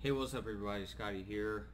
Hey, what's up everybody? Scotty here.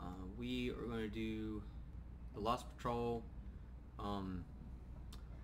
Uh, we are going to do the Lost Patrol. Um,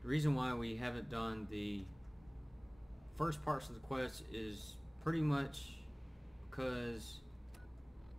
the reason why we haven't done the first parts of the quest is pretty much because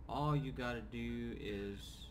all you got to do is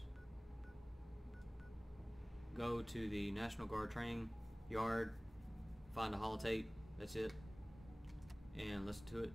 go to the National Guard training yard, find a holotape, that's it, and listen to it.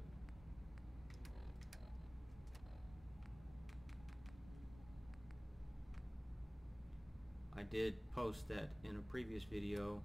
I did post that in a previous video.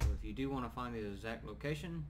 So if you do want to find the exact location,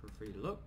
feel free to look.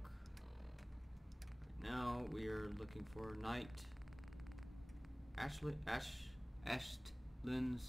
Right now we are looking for Knight Ashley Ash Ashlands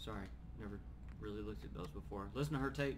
Sorry, never really looked at those before. Listen to her tape.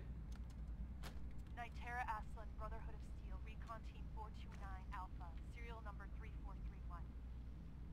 Nitera Astlin, Brotherhood of Steel, Recon Team 429 Alpha, serial number 3431.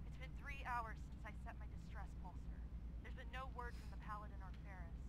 It's been three hours since I set my distress pulsar. There's been no word from the Paladin or Faris.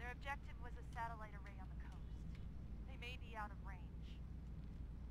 Their objective was a satellite array on the coast. They may be out of range.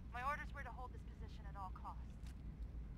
My orders were to hold this position at all costs.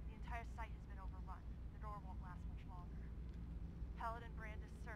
The entire site has been overrun. The door won't last much longer. Paladin Brandis, sir.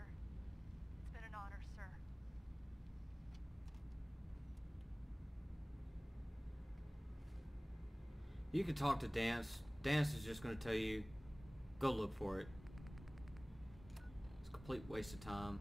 It's been an honor, sir. You can talk to Danse. Danse is just going to tell you, go look for it. It's a complete waste of time.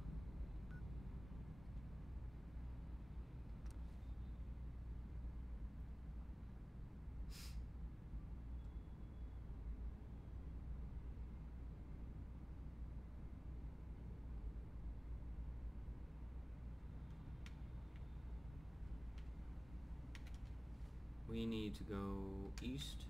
We need to go east.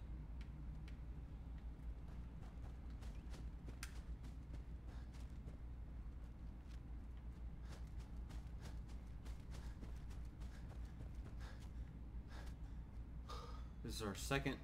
This is our second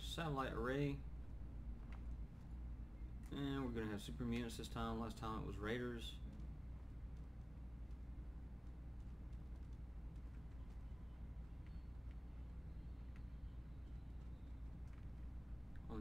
satellite array. And we're going to have super mutants this time. Last time it was raiders.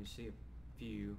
See a few.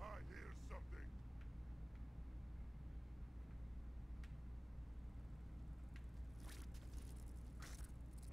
I hear something.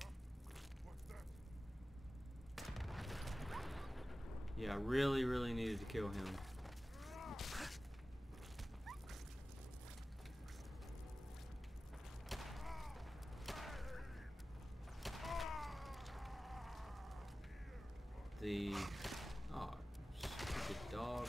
Huh? What's that? Yeah, I really, really needed to kill him. The oh stupid dog.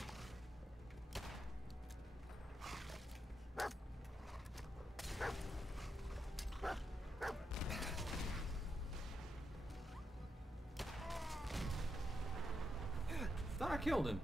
Thought I killed him.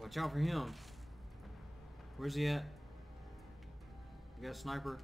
Watch out for him. Where's he at? We got a sniper?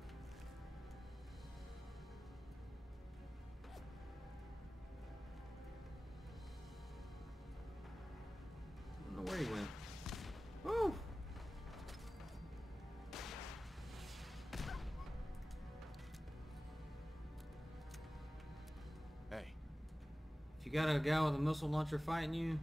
You got a guy with a missile launcher fighting you,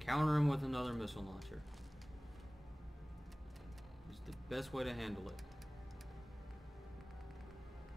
counter him with another missile launcher. It's the best way to handle it.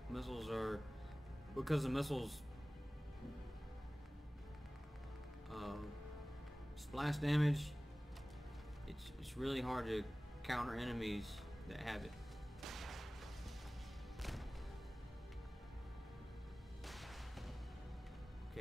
Missiles are because the missiles uh, splash damage. It's it's really hard to counter enemies that have it.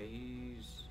Okay, he's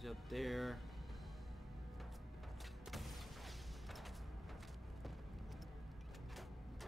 he's up there.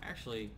Actually,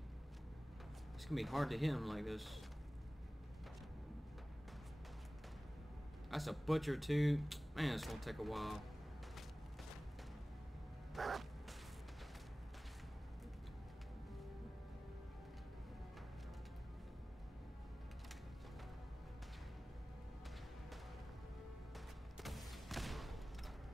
it's gonna be hard to hit him like this. That's a butcher too. Man, it's gonna take a while.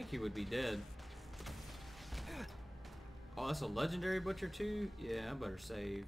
Think he would be dead. Oh, that's a legendary butcher too? Yeah, I better save.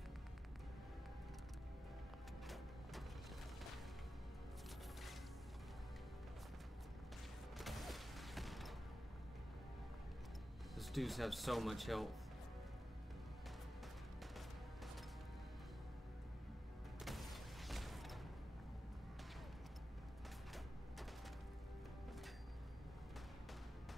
These dudes have so much health.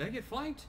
Did I get flanked?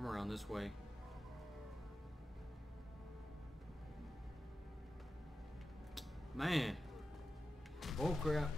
Come around this way. Man. Oh crap.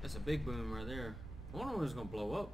That's a big boom right there. I wonder when it's gonna blow up.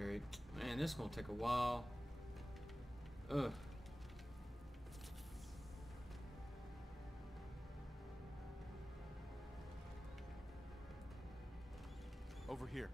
Legendary. Man, this is gonna take a while. Ugh. Over here.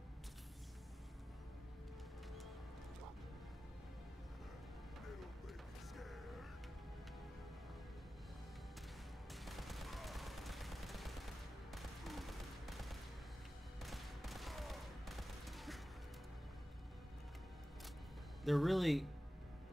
They're really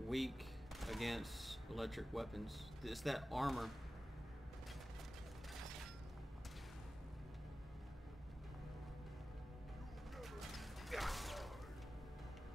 weak against electric weapons. It's that armor.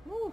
Woo.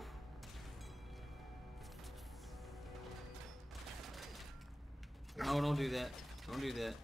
No, don't do that. Don't do that.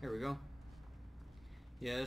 Here we go.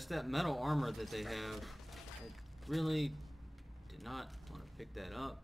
That metal armor that they have. I really did not want to pick that up.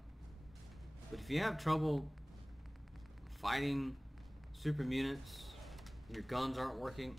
But if you have trouble fighting super mutants, your guns aren't working,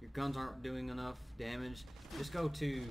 your guns aren't doing enough damage, just go to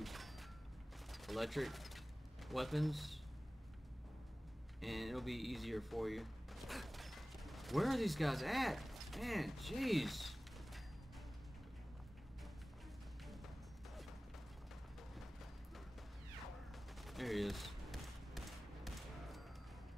electric weapons and it'll be easier for you. Where are these guys at? Man, jeez. There he is.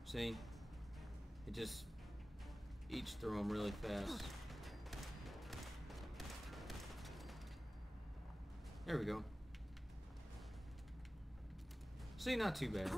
See? It just eats through them really fast. There we go. See, not too bad.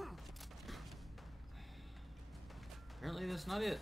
Apparently that's not it.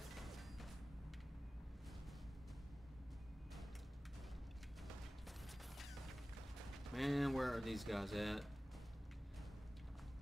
Man, where are these guys at?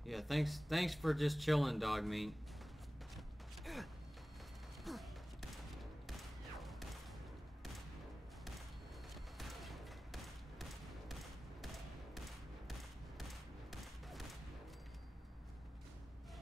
Yeah, thanks thanks for just chilling, Dogmeat.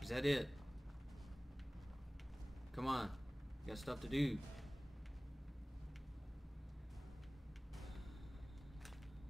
Is that it? Come on. You got stuff to do.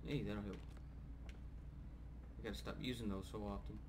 Hey, that'll help. I gotta stop using those so often.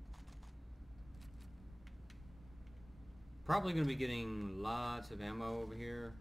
Probably going to be getting lots of ammo over here.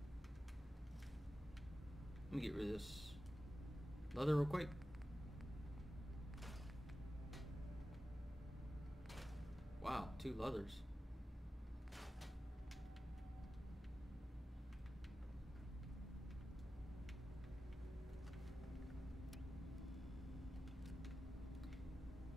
Let me get rid of this leather real quick. Wow, two leathers.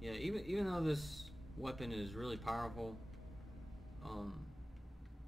Yeah, even even though this weapon is really powerful, um,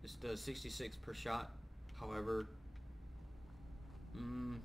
it does 66 per shot. However, mm,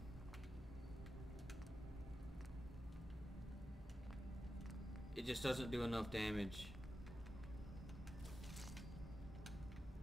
it just doesn't do enough damage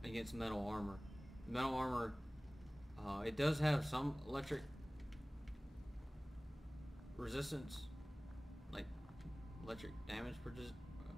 against metal armor. Metal armor, uh, it does have some electric resistance, like electric damage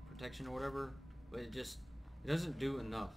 protection or whatever, but it just it doesn't do enough.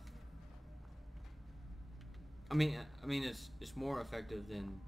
I mean, I mean it's it's more effective than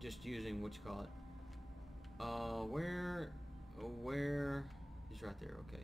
just using what you call it. Uh, where, where? He's right there. Okay.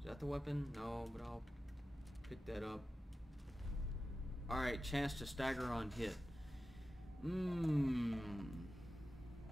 Is that the weapon? No, but I'll pick that up. All right, chance to stagger on hit. Mmm.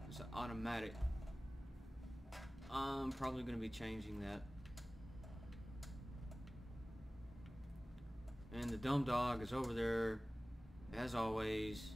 It's an automatic. I'm probably going to be changing that. And the dumb dog is over there, as always,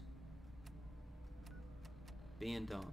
being dumb.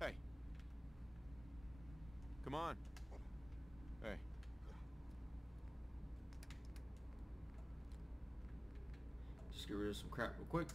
Hey. Come on. Hey. Just get rid of some crap real quick.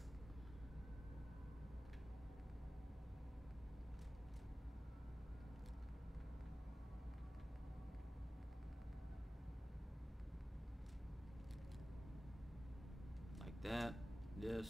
Like that. This,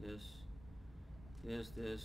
this, this, this.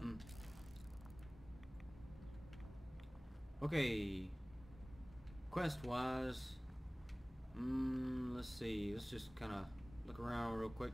Mm. Okay. Quest wise, mm, let's see. Let's just kind of look around real quick.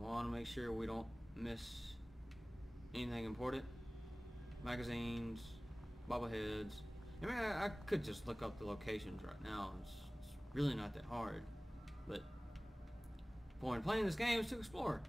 Want to make sure we don't miss anything important. Magazines, bobbleheads. I mean, I, I could just look up the locations right now. It's, it's really not that hard. But the point of playing this game is to explore.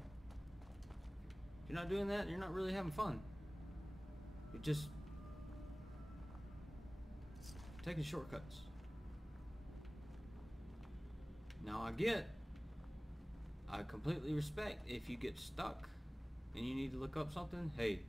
If you're not doing that, you're not really having fun. You're just taking shortcuts. Now I get, I completely respect if you get stuck and you need to look up something, hey,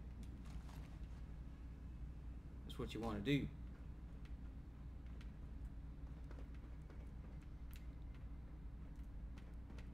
that's what you want to do.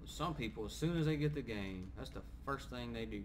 But Some people, as soon as they get the game, that's the first thing they do.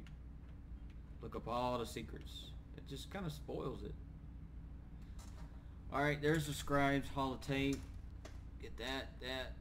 Look up all the secrets. It just kind of spoils it. Alright, there's the scribes holotape. Get that, that.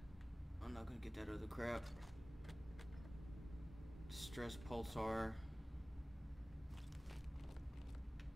I'm not gonna get that other crap. Stress pulsar.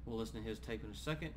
We'll listen to his tape in a second.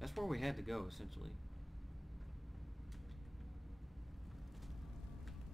That's where we had to go, essentially.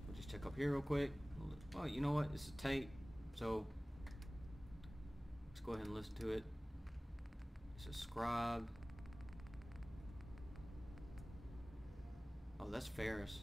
We'll just check up here real quick. Well, you know what? It's a tape, so let's go ahead and listen to it. It's a scribe. Oh, that's Faris.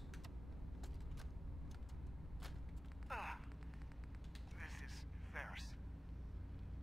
Ah, this is Faris.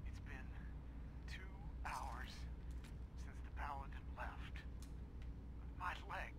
It's been two hours since the paladin left. My leg.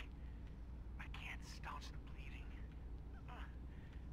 I can't staunch the bleeding. Uh,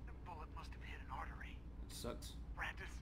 the bullet must have hit an artery. It sucks. Brandis,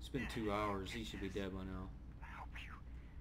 It's been two hours. He should be dead by now. I hope you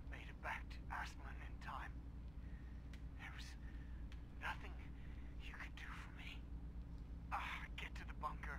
made it back to Astlin in time. There was nothing you could do for me. Ah, get to the bunker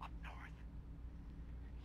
up north.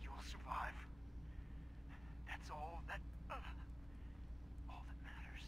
You'll survive. That's all that, uh, all that matters.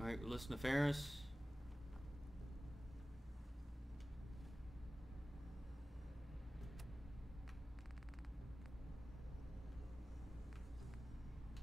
Alright, listen to Faris.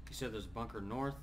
He said there's a bunker north.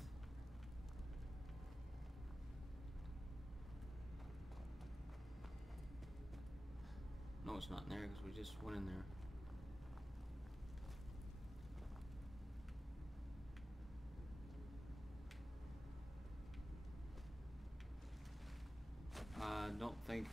One in there. I don't think...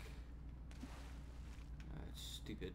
Uh, stupid.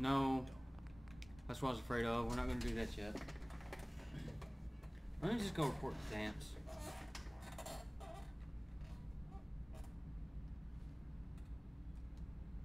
No. That's what I was afraid of. We're not going to do that yet. Let me just go report the Danse.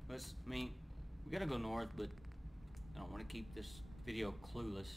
Let's, I mean, we gotta go north, but I don't want to keep this video clueless.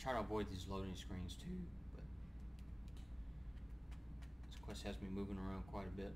Try to avoid these loading screens too, but this quest has me moving around quite a bit.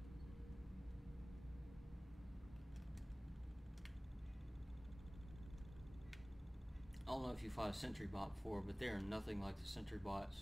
I don't know if you fought a sentry bot before, but they are nothing like the sentry bots.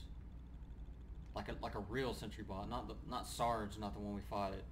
Like a like a real sentry bot, not the not Sarge, not the one we fought at.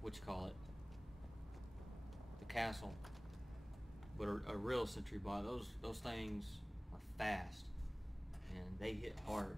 What you call it? The castle. But a, a real sentry bot. Those those things fast, and they hit hard.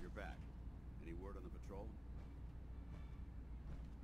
You're back. Any word on the patrol?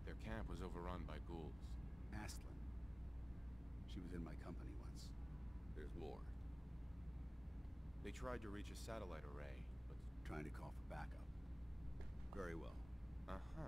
Their camp was overrun by ghouls. Astlin. She was in my company once. There's more. They tried to reach a satellite array, but... Trying to call for backup. Very well. Uh-huh.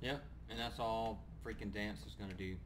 Yep, and that's all freaking Danse is gonna do.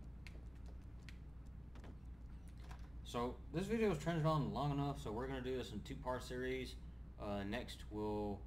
So this video is trended on long enough, so we're gonna do this in two-part series. Uh, next will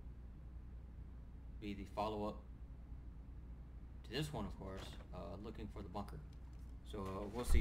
be the follow-up to this one, of course, uh, looking for the bunker. So uh, we'll see.